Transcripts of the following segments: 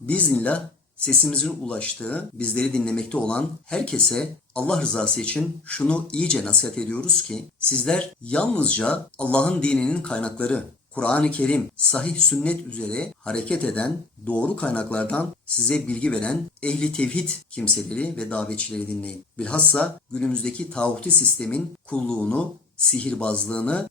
Biiznillah sesimizin ulaştığı, bizleri dinlemekte olan herkese Allah rızası için şunu iyice nasihat ediyoruz ki sizler yalnızca Allah'ın dininin kaynakları, Kur'an-ı Kerim, sahih sünnet üzere hareket eden doğru kaynaklardan size bilgi veren ehli tevhid kimseleri ve davetçileri dinleyin. Bilhassa günümüzdeki tağuti sistemin kulluğunu, sihirbazlığını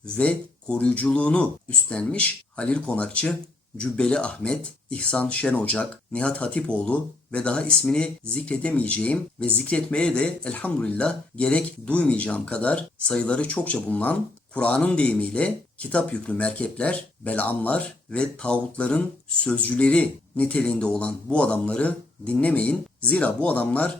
ve koruyuculuğunu üstlenmiş Halil Konakçı, Cübbeli Ahmet, İhsan Şen Ocak, Nihat Hatipoğlu ve daha ismini zikredemeyeceğim ve zikretmeye de elhamdülillah gerek duymayacağım kadar sayıları çokça bulunan Kur'an'ın deyimiyle kitap yüklü merkepler, belamlar ve tağutların sözcüleri niteliğinde olan bu adamları dinlemeyin. Zira bu adamlar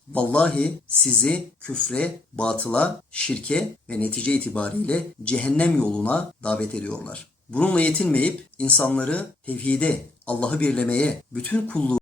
vallahi sizi küfre, batıla, şirke ve netice itibariyle cehennem yoluna davet ediyorlar. Bununla yetinmeyip insanları tevhide, Allah'ı birlemeye, bütün kulluğu